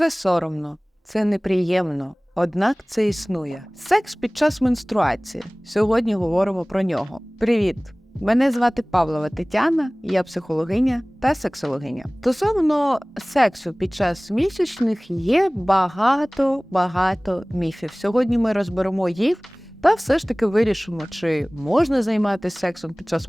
Це соромно, це неприємно. Однак це існує. Секс під час менструації. Сьогодні говоримо про нього. Привіт! Мене звати Павлова Тетяна, я психологиня та сексологиня. Стосовно сексу під час місячних є багато багато міфів. Сьогодні ми розберемо їх та все ж таки вирішимо, чи можна займатися сексом під час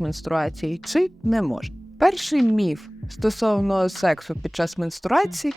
менструації, чи не можна. Перший міф стосовно сексу під час менструації,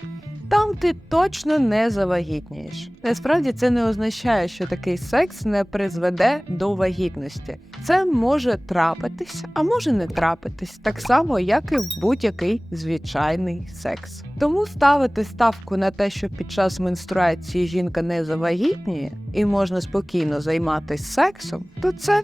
там ти точно не завагітнієш. Насправді це не означає, що такий секс не призведе до вагітності. Це може трапитись, а може не трапитись, так само, як і в будь-який звичайний секс. Тому ставити ставку на те, що під час менструації жінка не завагітніє і можна спокійно займатися сексом, то це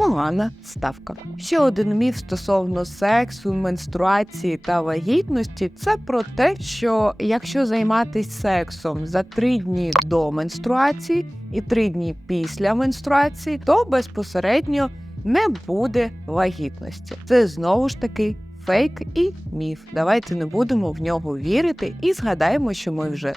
погана ставка. Ще один міф стосовно сексу, менструації та вагітності це про те, що якщо займатися сексом за три дні до менструації і три дні після менструації, то безпосередньо не буде вагітності. Це знову ж таки фейк і міф. Давайте не будемо в нього вірити і згадаємо, що ми вже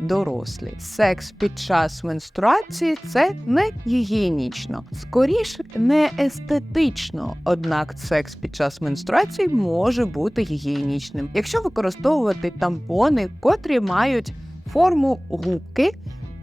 дорослі. Секс під час менструації це не гігієнічно, скоріше не естетично. Однак секс під час менструації може бути гігієнічним, якщо використовувати тампони, котрі мають форму губки.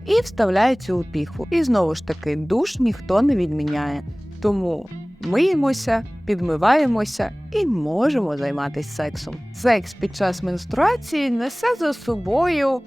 І вставляються у піху. І знову ж таки, душ ніхто не відміняє. Тому миємося, підмиваємося і можемо займатися сексом. Секс під час менструації несе за собою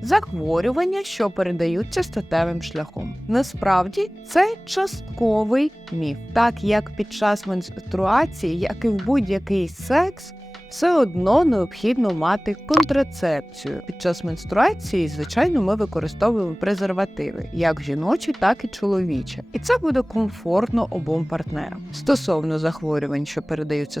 захворювання, що передаються статевим шляхом. Насправді це частковий міф, так як під час менструації, як і в будь-який секс все одно необхідно мати контрацепцію. Під час менструації, звичайно, ми використовуємо презервативи, як жіночі, так і чоловічі. І це буде комфортно обом партнерам. Стосовно захворювань, що передаються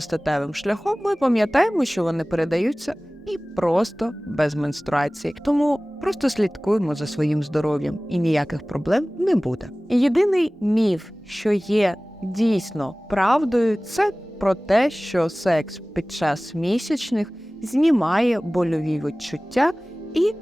статевим шляхом, ми пам'ятаємо, що вони передаються і просто без менструації. Тому просто слідкуємо за своїм здоров'ям і ніяких проблем не буде. Єдиний міф, що є дійсно правдою, це про те, що секс під час місячних знімає больові відчуття, і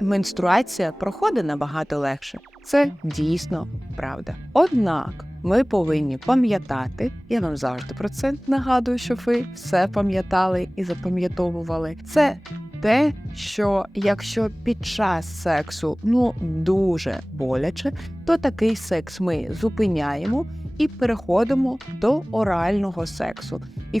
менструація проходить набагато легше. Це дійсно правда. Однак ми повинні пам'ятати, я вам завжди про це нагадую, що ви все пам'ятали і запам'ятовували. Це те, що якщо під час сексу ну дуже боляче, то такий секс ми зупиняємо і переходимо до орального сексу. І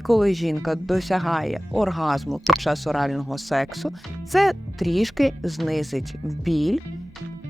коли жінка досягає оргазму під час орального сексу, це трішки знизить біль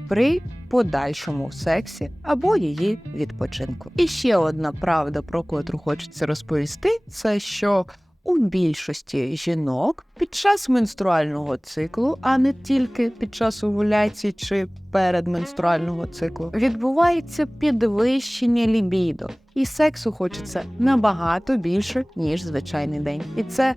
при подальшому сексі або її відпочинку. І ще одна правда, про котру хочеться розповісти, це що у більшості жінок під час менструального циклу, а не тільки під час овуляції чи передменструального циклу, відбувається підвищення лібідо, і сексу хочеться набагато більше ніж звичайний день. І це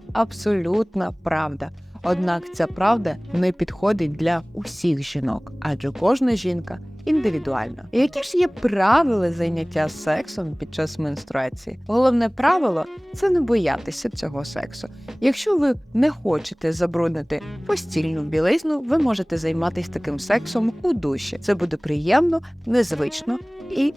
абсолютна правда. Однак ця правда не підходить для усіх жінок, адже кожна жінка індивідуально. Які ж є правила зайняття сексом під час менструації? Головне правило це не боятися цього сексу. Якщо ви не хочете забруднити постільну білизну, ви можете займатися таким сексом у душі. Це буде приємно, незвично і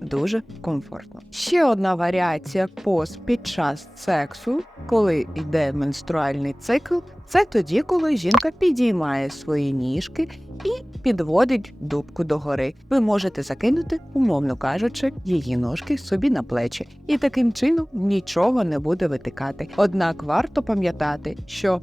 дуже комфортно. Ще одна варіація пост під час сексу, коли йде менструальний цикл, це тоді, коли жінка підіймає свої ніжки і підводить дубку догори. Ви можете закинути, умовно кажучи, її ножки собі на плечі, і таким чином нічого не буде витикати. Однак варто пам'ятати, що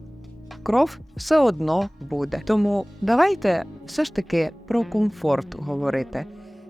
кров все одно буде. Тому давайте все ж таки про комфорт говорити.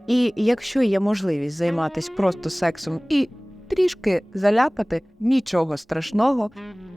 І якщо є можливість займатися просто сексом і трішки заляпати, нічого страшного.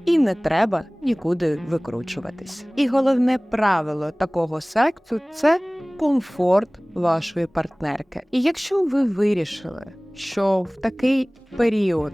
І не треба нікуди викручуватись. І головне правило такого сексу це комфорт вашої партнерки. І якщо ви вирішили, що в такий період,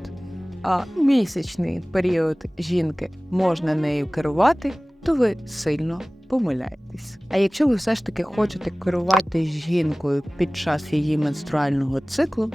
а місячний період жінки можна нею керувати, то ви сильно помиляєтесь. А якщо ви все ж таки хочете керувати жінкою під час її менструального циклу,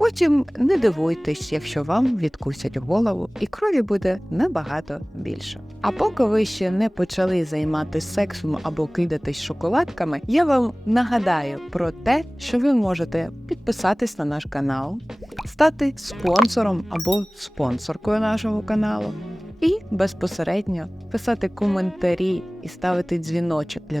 Потім не дивуйтесь, якщо вам відкусять голову, і крові буде набагато більше. А поки ви ще не почали займатися сексом або кидатись шоколадками, я вам нагадаю про те, що ви можете підписатись на наш канал, стати спонсором або спонсоркою нашого каналу. І безпосередньо писати коментарі і ставити дзвіночок для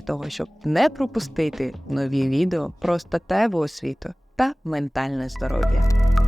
того, щоб не пропустити нові відео про статеву освіту та ментальне здоров'я.